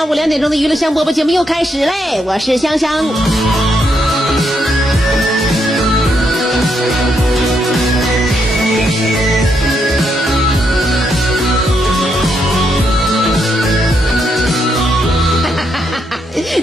下午两点钟的娱乐香饽饽节目又开始嘞，我是香香。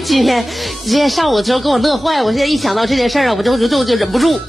今天今天上午的时候给我乐坏，我现在一想到这件事儿啊，我就就就就忍不住。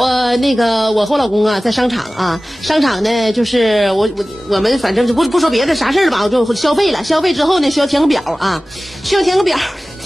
我那个我和我老公啊，在商场啊，商场呢就是我我我们反正就不不说别的啥事儿吧，我就消费了。消费之后呢，需要填个表啊，需要填个表，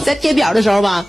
在填表的时候吧。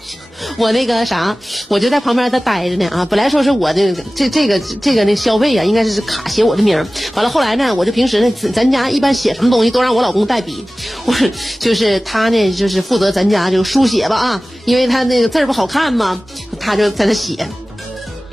我那个啥，我就在旁边在待着呢啊。本来说是我这个这这个这个那消费呀、应该是卡写我的名儿完了后来呢，我就平时呢，咱家一般写什么东西都让我老公代笔，我就是他呢，就是负责咱家就书写吧啊，因为他那个字儿不好看嘛，他就在那写。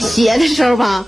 写的时候吧，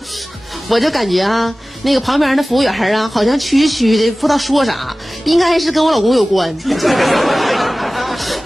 我就感觉啊，那个旁边的服务员啊，好像屈屈的，不知道说啥，应该是跟我老公有关。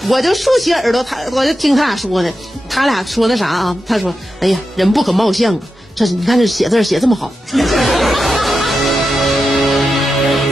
我就竖起耳朵，他我就听他俩说的，他俩说那啥啊，他说：“哎呀，人不可貌相，这是你看这写字写这么好。”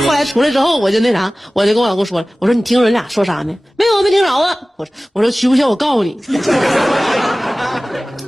后来出来之后，我就那啥，我就跟我老公说了，我说你听着人俩说啥呢？没有，没听着啊。我说我说需不需要我告诉你？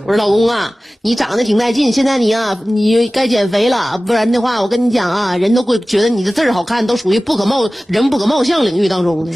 我说老公啊，你长得挺带劲，现在你啊，你该减肥了，不然的话，我跟你讲啊，人都会觉得你的字儿好看，都属于不可貌人不可貌相领域当中的。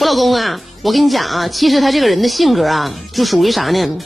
我老公啊，我跟你讲啊，其实他这个人的性格啊，就属于啥呢？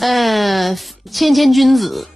呃，谦谦君子，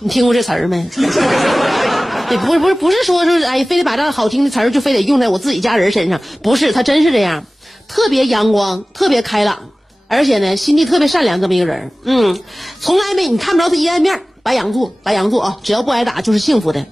你听过这词儿没？也不是不是不是说是哎，非得把这好听的词儿就非得用在我自己家人身上，不是，他真是这样，特别阳光，特别开朗，而且呢，心地特别善良，这么一个人，嗯，从来没你看不着他阴暗面，白羊座，白羊座啊，只要不挨打就是幸福的。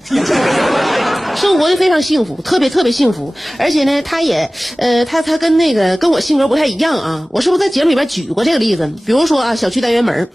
生活的非常幸福，特别特别幸福，而且呢，他也，呃，他他跟那个跟我性格不太一样啊。我是不是在节目里边举过这个例子？比如说啊，小区单元门，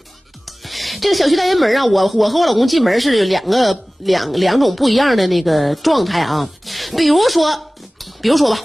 这个小区单元门啊，我我和我老公进门是两个两两种不一样的那个状态啊。比如说，比如说吧，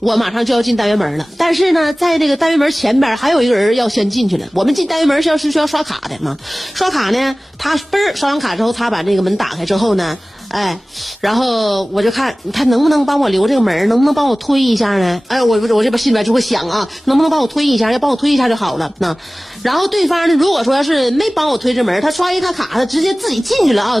我马上就要进单元门了，但是呢，在这个单元门前边还有一个人要先进去了。我们进单元门是要是需要刷卡的嘛？刷卡呢，他嘣儿刷完卡之后，他把这个门打开之后呢。哎，然后我就看他能不能帮我留这个门，能不能帮我推一下呢？哎，我我这边心里边就会想啊，能不能帮我推一下？要帮我推一下就好了。那，然后对方呢，如果说要是没帮我推这门，他刷一卡卡，他直接自己进去了啊，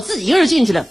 自己一个人进去了，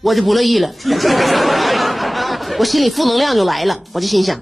我就不乐意了，我心里负能量就来了，我就心想。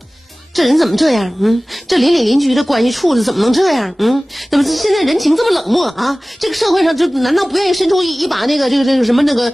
这人怎么这样？嗯，这邻里邻居的关系处的怎么能这样？嗯，怎么现在人情这么冷漠啊？这个社会上就难道不愿意伸出一一把那个这个这个什么那个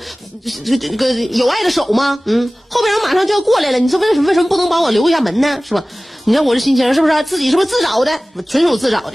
这这个有爱的手吗？嗯，后边人马上就要过来了，你说为什么为什么不能帮我留一下门呢？是吧？你看我这心情是不是自己是不是自找的？纯属自找的。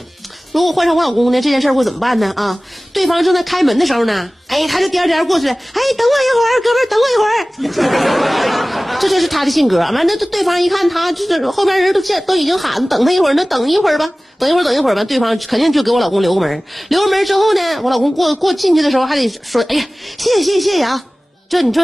如果换上我老公呢，这件事会怎么办呢？啊，对方正在开门的时候呢，哎，他就颠颠过去了，哎，等我一会儿，哥们儿，等我一会儿。这就是他的性格。完了，对方一看他，就是后边人都见都已经喊等他一会儿，那等一会儿吧，等一会儿，等一会儿吧。对方肯定就给我老公留个门，留个门之后呢，我老公过过进去的时候还得说，哎呀，谢谢谢谢谢谢啊。这你说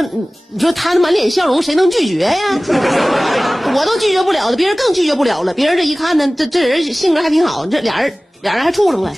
你说他满脸笑容，谁能拒绝呀？我都拒绝不了了，别人更拒绝不了了。别人这一看呢，这这人性格还挺好，这俩人俩人还处上了。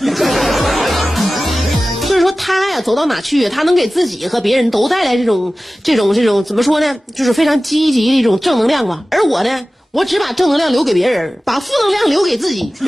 他呀走到哪去，他能给自己和别人都带来这种这种这种怎么说呢？就是非常积极的一种正能量吧。而我呢，我只把正能量留给别人，把负能量留给自己。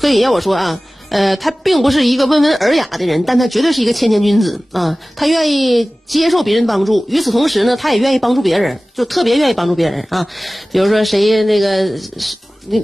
所以要我说啊，呃，他并不是一个温文尔雅的人，但他绝对是一个谦谦君子啊。他愿意接受别人帮助，与此同时呢，他也愿意帮助别人，就特别愿意帮助别人啊。比如说谁那个，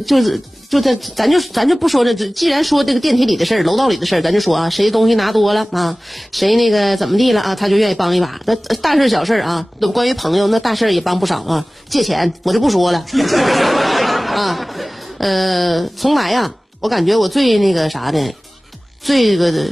就是就在咱就咱就不说这，既然说这个电梯里的事儿、楼道里的事儿，咱就说啊，谁东西拿多了啊，谁那个怎么地了啊，他就愿意帮一把。那大事小事啊，都关于朋友，那大事也帮不少啊。借钱我就不说了啊，呃，从来呀。我感觉我最那个啥的，最个的，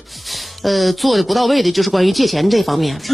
呃，做的不到位的就是关于借钱这方面。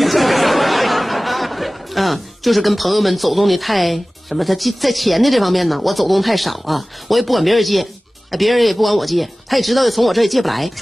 啊，就是跟朋友们走动的太什么，他在钱的这方面呢，我走动太少啊，我也不管别人借，别人也不管我借，他也知道从我这也借不来。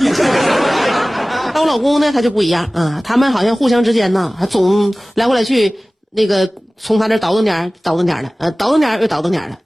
但我老公呢，他就不一样啊，他们好像互相之间呢，还总来回来去，那个从他那倒腾点倒腾点的，呃，倒腾点又倒腾点的。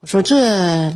我说这。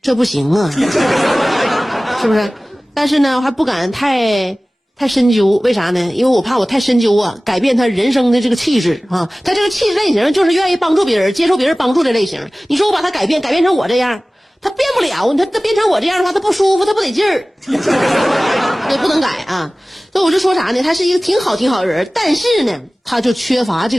这不行啊，是不是？但是呢，我还不敢太太深究，为啥呢？因为我怕我太深究啊，改变他人生的这个气质啊。他这个气质类型就是愿意帮助别人、接受别人帮助的类型。你说我把他改变，改变成我这样，他变不了。他他变成我这样的话，他不舒服，他不得劲儿，也不能改啊。所以我就说啥呢？他是一个挺好挺好的人，但是呢，他就缺乏这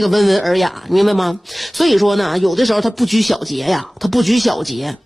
个温文尔雅，明白吗？所以说呢，有的时候他不拘小节呀，他不拘小节。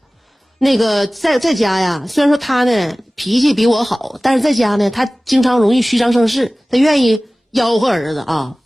那个在在家呀，虽然说他呢脾气比我好，但是在家呢，他经常容易虚张声势，他愿意吆喝儿子啊，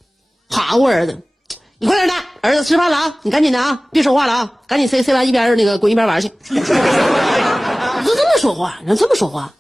哈呼儿子，你快点的，儿子吃饭了啊，你赶紧的啊，别说话了啊，赶紧塞塞完一边那个滚一边玩去。你就这么说话，你就这么说话。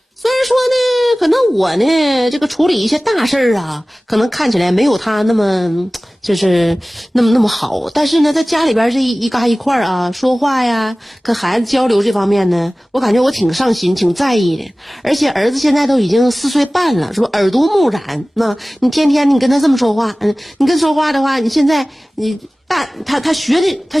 虽然说呢，可能我呢，这个处理一些大事儿啊，可能看起来没有他那么就是那么那么好，但是呢，在家里边这一一嘎一块儿啊，说话呀，跟孩子交流这方面呢，我感觉我挺上心，挺在意的。而且儿子现在都已经四岁半了，是不耳濡目染？那你天天你跟他这么说话，嗯，你跟说话的话，你现在你。大他他学的他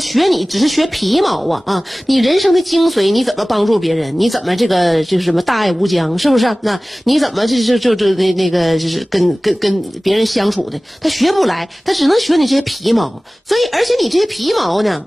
学你只是学皮毛啊啊！你人生的精髓你怎么帮助别人？你怎么这个就是什么大爱无疆？是不是？那你怎么就就就就那那个就是跟跟跟别人相处的？他学不来，他只能学你这些皮毛。所以，而且你这些皮毛呢，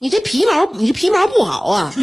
你这皮毛你这皮毛不好啊。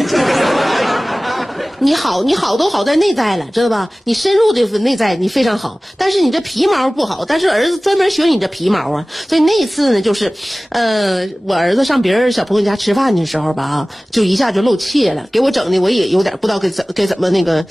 你好，你好都好在内在了，知道吧？你深入的内在你非常好，但是你这皮毛不好。但是儿子专门学你这皮毛啊，所以那次呢，就是，呃，我儿子上别人小朋友家吃饭的时候吧，啊，就一下就露怯了，给我整的我也有点不知道该怎该怎么那个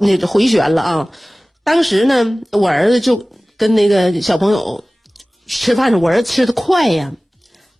那个回旋了啊。当时呢，我儿子就跟那个小朋友吃饭，我儿子吃的快呀，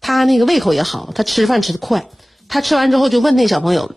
他那个胃口也好，他吃饭吃的快，他吃完之后就问那小朋友。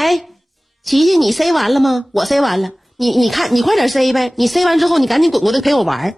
哎，琪琪，你塞完了吗？我塞完了。你你看，你快点塞呗。你塞完之后，你赶紧滚过来陪我玩儿。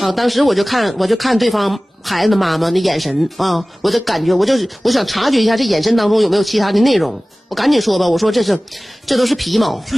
好，当时我就看，我就看对方孩子的妈妈那眼神啊，我就感觉，我就是我想察觉一下这眼神当中有没有其他的内容。我赶紧说吧，我说这是，这都是皮毛，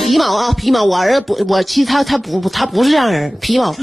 皮毛啊，皮毛。我儿子不，我其实他他不他不是这样人，皮毛。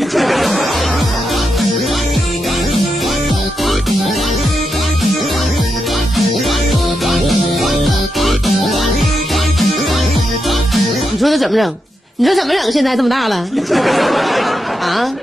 说他怎么整？你说怎么整？现在这么大了，啊？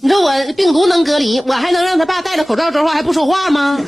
你说我病毒能隔离，我还能让他爸戴着口罩说话还不说话吗？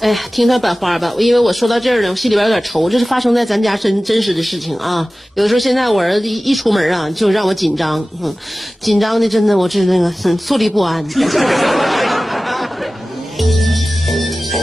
哎呀，听他摆花吧，因为我说到这儿呢，我心里边有点愁。这是发生在咱家真真实的事情啊。有的时候现在我儿子一一出门啊，就让我紧张，嗯紧张的真的我是那个坐立不安。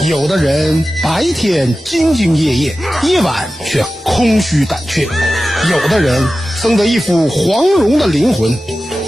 有的人白天兢兢业业，夜晚却空虚胆怯；有的人生得一副黄蓉的灵魂，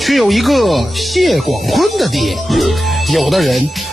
却有一个谢广坤的爹。有的人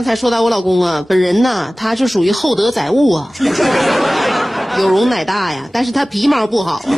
刚才说到我老公啊，本人呢，他是属于厚德载物啊，有容乃大呀，但是他皮毛不好啊，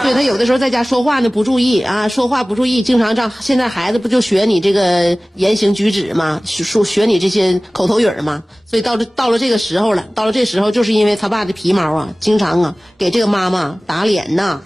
所以他有的时候在家说话呢不注意啊，说话不注意，经常让现在孩子不就学你这个言行举止吗？说学你这些口头语儿吗？所以到了到了这个时候了，到了这时候，就是因为他爸的皮毛啊，经常啊给这个妈妈打脸呐。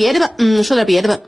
别的吧，嗯，说点别的吧。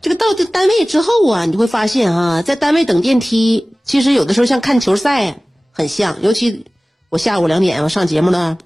这个到这单位之后啊，你就会发现啊，在单位等电梯，其实有的时候像看球赛很像。尤其我下午两点我上节目了，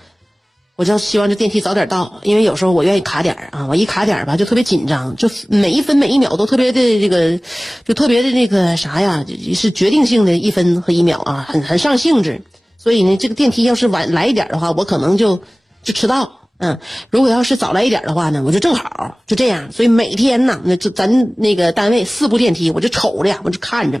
我就希望这电梯早点到，因为有时候我愿意卡点儿啊，我一卡点儿吧就特别紧张，就每一分每一秒都特别的这个，就特别的那个啥呀，是决定性的一分和一秒啊，很很上兴致。所以呢，这个电梯要是晚来一点的话，我可能就就迟到。嗯，如果要是早来一点的话呢，我就正好就这样。所以每天呢，那就咱那个单位四部电梯，我就瞅着呀，我就看着。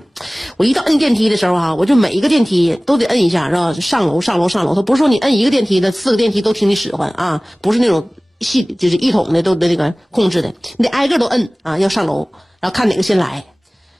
我一到摁电梯的时候哈、我就每一个电梯都得摁一下，是吧？上楼上楼上楼。他不是说你摁一个电梯的四个电梯都听你使唤啊，不是那种系就是一统的都的那个控制的，你得挨个都摁啊，要上楼，然后看哪个先来。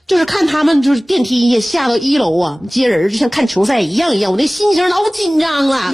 就是看他们就是电梯也下到一楼啊，接人就像看球赛一样一样，我那心情老紧张了。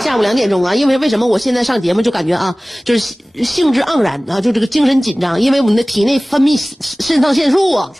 下午两点钟啊，因为为什么我现在上节目就感觉啊，就是兴致盎然啊，就这个精神紧张，因为我们的体内分泌肾上腺素啊，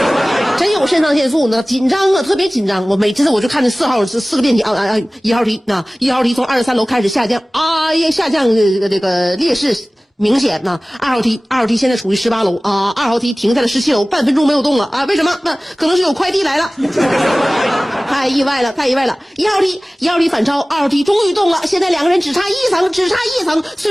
真有肾上腺素呢，紧张啊，特别紧张。我每次我就看那四号四个电梯啊啊啊，一号梯啊，一号梯从二十三楼开始下降，啊呀下降这个这个劣势。明显呐，二号梯，二号梯现在处于十八楼啊，二号梯停在了十七楼，半分钟没有动了啊，为什么？那可能是有快递来了，太意外了，太意外了。一号梯，一号梯反超，二号梯终于动了，现在两个人只差一层，只差一层。虽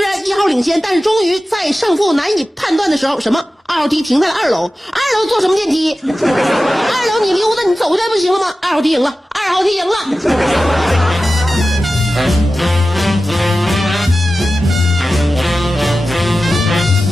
然一号领先，但是终于在胜负难以判断的时候，什么？二号梯停在了二楼，二楼坐什么电梯？二楼你溜达，你走下不行了吗？二号梯赢了，二号梯赢了。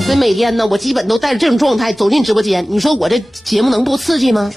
所以每天呢，我基本都带着这种状态走进直播间。你说我这节目能不刺激吗？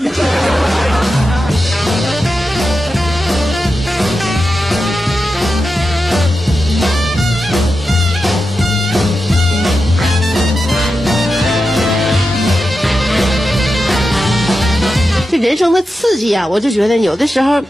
这人生的刺激啊，我就觉得有的时候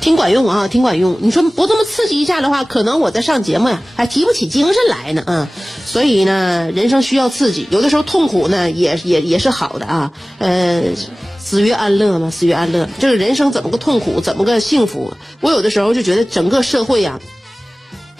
挺管用啊，挺管用。你说不这么刺激一下的话，可能我在上节目呀还提不起精神来呢啊。所以呢，人生需要刺激，有的时候痛苦呢也也也是好的啊。呃，死于安乐嘛，死于安乐。这个人生怎么个痛苦，怎么个幸福？我有的时候就觉得整个社会呀、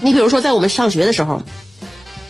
你比如说在我们上学的时候，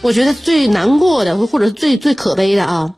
我觉得最难过的，或者最最可悲的啊，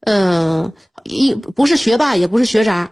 嗯、一不是学霸，也不是学渣，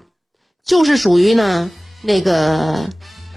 就是属于呢那个，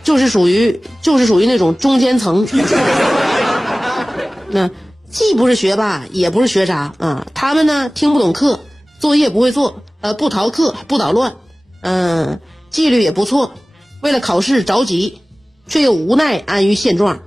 就是属于就是属于那种中间层。那既不是学霸，也不是学渣啊，他们呢听不懂课，作业不会做，呃，不逃课，不捣乱，嗯、纪律也不错，为了考试着急，却又无奈安于现状，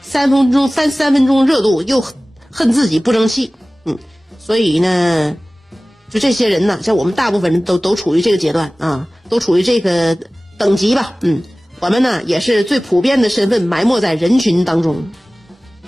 三分钟三三分钟热度又恨自己不争气，嗯，所以呢，就这些人呢，像我们大部分人都都处于这个阶段啊，都处于这个等级吧，嗯，我们呢也是最普遍的身份埋没在人群当中，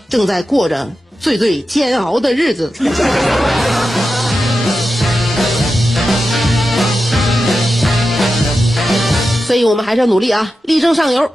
正在过着最最煎熬的日子。所以我们还是要努力啊，力争上游。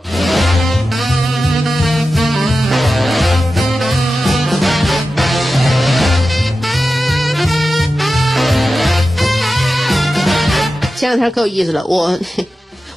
前两天可有意思了，我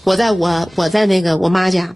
我在我我在那个我妈家，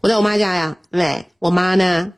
我在我妈家呀，喂，我妈呢，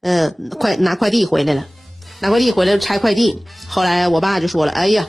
呃，快拿快递回来了，拿快递回来拆快递，后来我爸就说了，哎呀，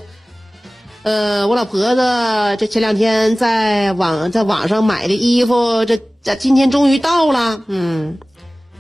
呃，我老婆子这前两天在网在网上买的衣服，这这今天终于到了，嗯，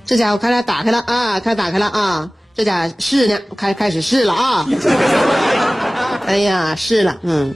这家伙看来打开了啊，看打开了啊，这家试呢，开开始试了啊！哎呀，试了，嗯，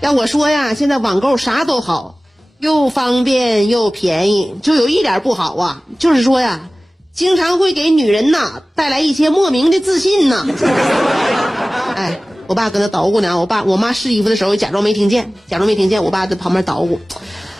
要我说呀，现在网购啥都好，又方便又便宜，就有一点不好啊，就是说呀，经常会给女人呐带来一些莫名的自信呐。哎，我爸搁那捣鼓呢，我爸我妈试衣服的时候假装没听见，假装没听见，我爸在旁边捣鼓。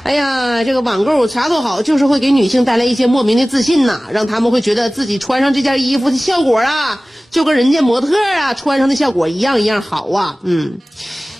哎呀，这个网购啥都好，就是会给女性带来一些莫名的自信呐，让他们会觉得自己穿上这件衣服的效果啊，就跟人家模特啊穿上的效果一样一样好啊。嗯，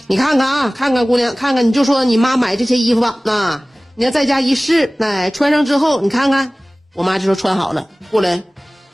你看看啊，看看姑娘，看看你就说你妈买这些衣服吧，那你要在家一试，哎，穿上之后你看看，我妈就说穿好了，过来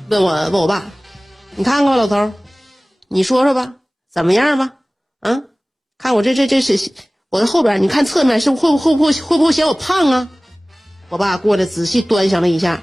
问我问我爸，你看看吧，老头，你说说吧，怎么样吧？嗯，看我这这这是。我的后边，你看侧面是会不会不会会不会嫌我胖啊？我爸过来仔细端详了一下，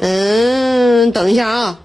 嗯，等一下啊，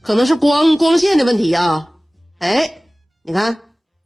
可能是光光线的问题啊。哎，你看，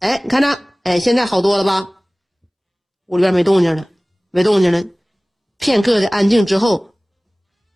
哎，你看着，哎，现在好多了吧？屋里边没动静了，没动静了。片刻的安静之后，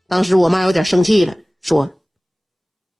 当时我妈有点生气了，说：“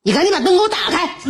你赶紧把灯给我打开。”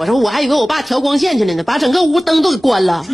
我说我还以为我爸调光线去了呢，把整个屋灯都给关了。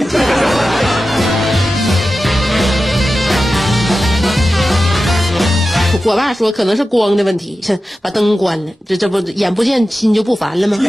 我爸说可能是光的问题，把灯关了，这这不眼不见心就不烦了吗？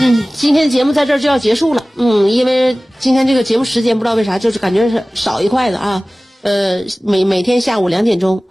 嗯，今天节目在这就要结束了。嗯，因为今天这个节目时间不知道为啥就是感觉是少一块的啊。呃，每每天下午两点钟，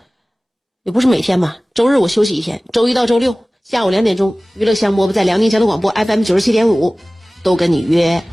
也不是每天吧，周日我休息一天，周一到周六下午两点钟，娱乐香饽饽在辽宁交通广播 FM 九十七点五，都跟你约，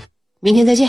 明天再见。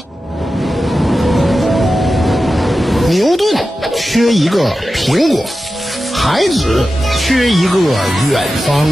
牛顿缺一个苹果，孩子缺一个远方。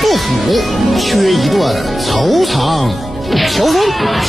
杜甫缺一段惆怅，乔峰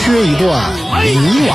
缺一段迷惘，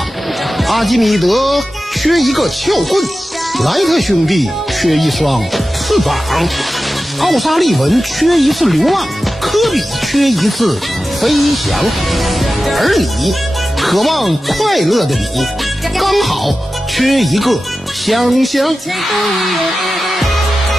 阿基米德缺一个撬棍，莱特兄弟缺一双翅膀，奥沙利文缺一次流浪，科比缺一次飞翔，而你，渴望快乐的你，刚好缺一个香香。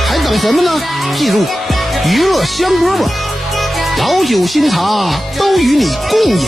还等什么呢？记住，娱乐香饽饽。老酒新茶都与你共饮，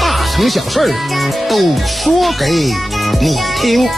大成小事都说给你听。